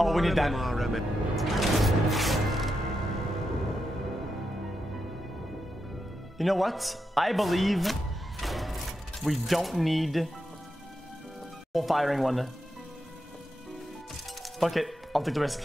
Oh, we need that. You know what? I believe we don't need full firing one. Fuck it. I'll take the risk.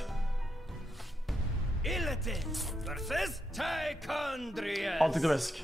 Illidan versus Tichondrius. I'll take the risk.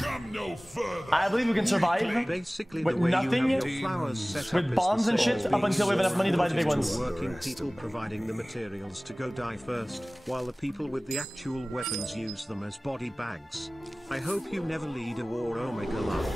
Come no further. I believe we can survive Basically, with nothing, you flowers set with bombs and shit up until we have enough money to buy the big ones. Working people providing the materials to go die first, while the people with the actual weapons use them as body bags. I hope you never lead a war, Omega Love.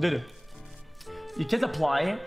Dude, you can't apply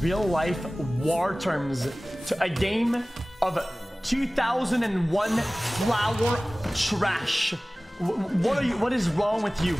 real life war terms to a game of 2001 flower trash. Wh- What are you? What is wrong with you?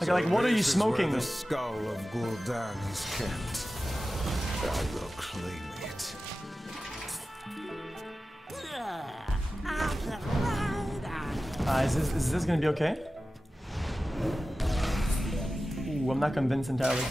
Like, like what are you This is where smoking? The skull of Gul'dan is kept. I will claim it. Uh, is this is this gonna be okay? Ooh, I'm not convinced entirely.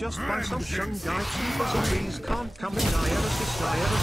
Just by some young guy, super zombies can't come in. I ever sister, I ever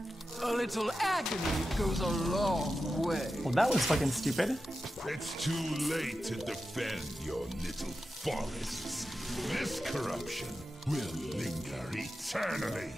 sister. A little agony goes a long way. Well, that was fucking stupid. It's too late to defend your little forests. This corruption will linger eternally.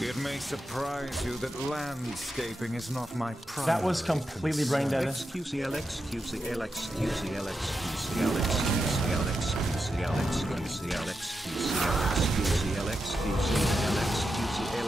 It may surprise you that landscaping is not my primary That was completely brain dead. XQCL, XQCL, XQCL, XQCL, XQCL, XQCL, XQCL, XQCL, XQCL,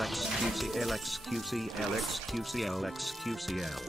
XQCL, XQCL, XQCL, XQCL.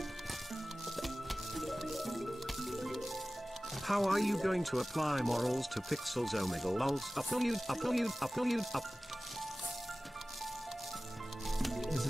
How are you going to apply morals to pixels omega lols? Uphill you, uphill you, uphill you, up.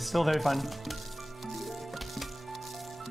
Still very fun.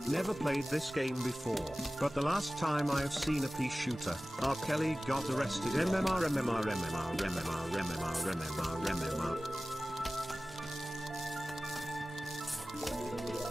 Never played this game before, but the last time I've seen a pea shooter, R. Kelly got arrested. MMR, MMR, MMR, MMR, MMR, MMR, MMR.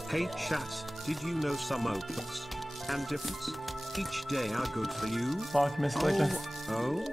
Hey chat, did you know some opals and difference each day are good for you? Fuck, misclicked. Oh,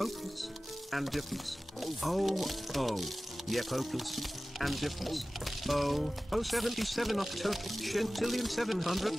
oh, opals and difference. Oh, oh, yep, opals and difference. Oh, oh, 77 october, shintillion 700.